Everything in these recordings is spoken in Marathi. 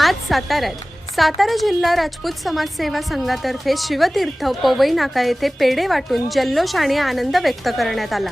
आज साताऱ्यात. सातारा जिल्हा राजपूत समाज सेवा संघातर्फे शिवतीर्थ पोवई नाका येथे पेढे वाटून जल्लोष आणि आनंद व्यक्त करण्यात आला.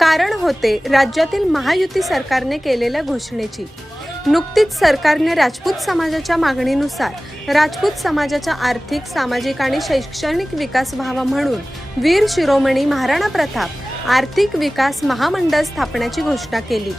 कारण होते राज्यातील महायुती सरकारने केलेल्या घोषणेची. नुकतीच सरकारने राजपूत समाजाच्या मागणीनुसार राजपूत समाजाच्या आर्थिक सामाजिक आणि शैक्षणिक विकास व्हावा म्हणून वीर शिरोमणी महाराणा प्रताप आर्थिक विकास महामंडळ स्थापण्याची घोषणा केली.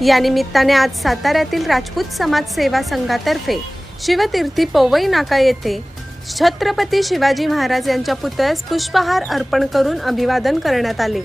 या निमित्ताने आज साताऱ्यातील राजपूत समाज सेवा संघातर्फे शिवतीर्थी पोवई नाका येथे छत्रपती शिवाजी महाराज यांच्या पुतळ्यास पुष्पहार अर्पण करून अभिवादन करण्यात आले.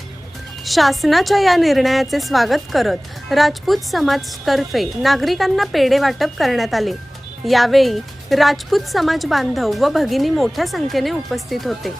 शासनाच्या या निर्णयाचे स्वागत करत राजपूत समाजतर्फे नागरिकांना पेढे वाटप करण्यात आले. यावेळी राजपूत समाज बांधव व भगिनी मोठ्या संख्येने उपस्थित होते.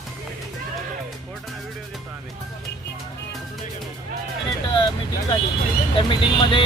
मीटिंग झाली. त्या मीटिंगमध्ये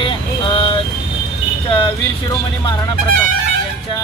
च- वीर शिरोमणी महाराणा प्रताप यांच्या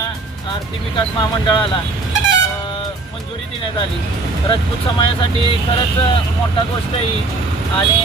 आर्थिक विकास महामंडळाला मंजुरी देण्यात आली. राजपूत समाजासाठी खरंच मोठा गोष्ट आहे ही आणि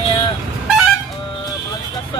महाविकास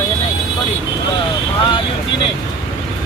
हे नाही सॉरी महायुतीने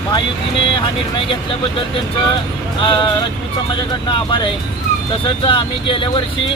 महायुतीने हा निर्णय घेतल्याबद्दल त्यांचं राजपूत समाजाकडनं आभार आहे. तसंच आम्ही गेल्या वर्षी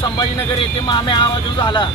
संभाजीनगर येथे महामेळावा जो झाला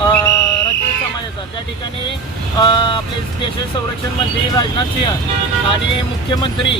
राजपूत समाजाचा. त्या ठिकाणी आपले देशाचे संरक्षण मंत्री राजनाथ सिंह आणि मुख्यमंत्री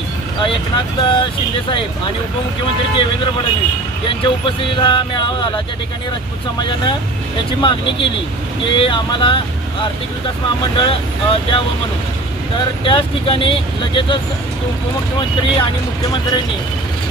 एकनाथ शिंदे साहेब आणि उपमुख्यमंत्री देवेंद्र फडणवीस यांच्या उपस्थितीत हा मेळावा झाला. त्या ठिकाणी राजपूत समाजानं याची मागणी केली की आम्हाला आर्थिक विकास महामंडळ द्यावं म्हणून. तर त्याच ठिकाणी लगेचच उपमुख्यमंत्री आणि मुख्यमंत्र्यांनी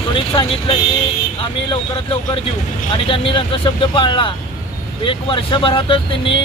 त्वरित सांगितलं की आम्ही लवकरात लवकर देऊ आणि त्यांनी त्यांचा शब्द पाळला. एक वर्षभरातच त्यांनी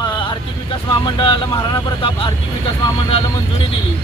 आर्थिक विकास महामंडळाला महाराणा प्रताप आर्थिक विकास महामंडळाला मंजुरी दिली.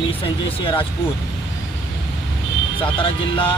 मी संजय सिंह राजपूत. सातारा जिल्हा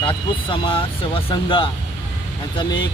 राजपूत समाज सेवा संघ यांचा मी एक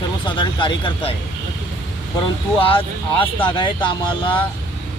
सर्वसाधारण कार्यकर्ता आहे. परंतु आज आज तागायत आम्हाला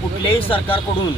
कुठल्याही सरकारकडून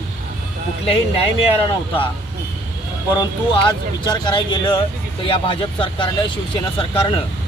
कुठलाही न्याय मिळाला नव्हता. परंतु आज विचार करायला गेलं तर या भाजप सरकारनं शिवसेना सरकारनं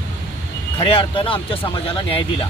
खऱ्या अर्थानं आमच्या समाजाला न्याय दिला.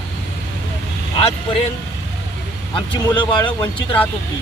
आजपर्यंत आमची मुलं बाळं वंचित राहत होती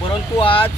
परंतु आज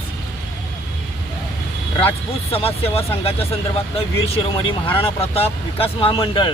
राजपूत समाजसेवा संघाच्या संदर्भातलं वीर शिरोमणी महाराणा प्रताप विकास महामंडळ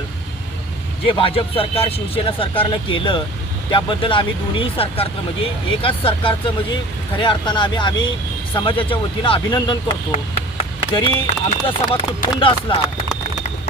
जे भाजप सरकार शिवसेना सरकारनं केलं त्याबद्दल आम्ही दोन्ही सरकारचं म्हणजे एकाच सरकारचं म्हणजे खऱ्या अर्थानं आम्ही आम्ही समाजाच्या वतीनं अभिनंदन करतो. जरी आमचा समाज तुटपुंड असला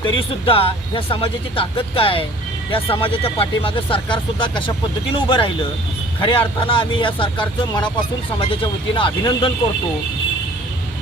तरीसुद्धा ह्या समाजाची ताकद काय? आहे या समाजाच्या पाठीमागं सरकारसुद्धा कशा पद्धतीनं उभं राहिलं? खऱ्या अर्थानं आम्ही या सरकारचं मनापासून समाजाच्या वतीनं अभिनंदन करतो.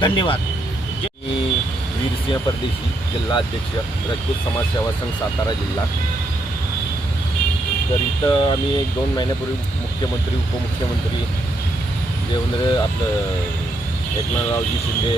धन्यवाद. मी वीरसिंह परदेशी जिल्हा अध्यक्ष राजपूत समाज सेवा संघ सातारा जिल्हा. तर इथं आम्ही एक दोन महिन्यापूर्वी मुख्यमंत्री उपमुख्यमंत्री देवेंद्र आपलं एकनाथरावजी शिंदे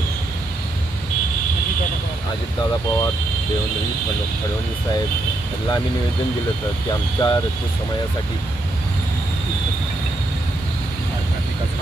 अजितदादा पवार देवेंद्रजी फड फडणवीस साहेब यांना आम्ही निवेदन दिलं होतं की आमच्या राजपूत समाजासाठी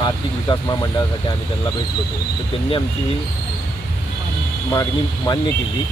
आर्थिक विकास महामंडळासाठी आम्ही त्यांना भेटलो होतो. तर त्यांनी आमची ही मागणी मान्य केली.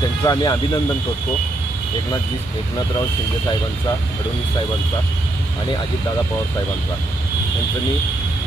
त्यांचं आम्ही अभिनंदन करतो. एकनाथजी एकनाथराव शिंदे साहेबांचा फडणवीस साहेबांचा आणि अजितदादा पवार साहेबांचा. त्यांचं मी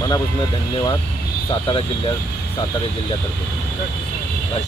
मनापासून धन्यवाद सातारा जिल्ह्यात सातारा जिल्ह्यातर्फे.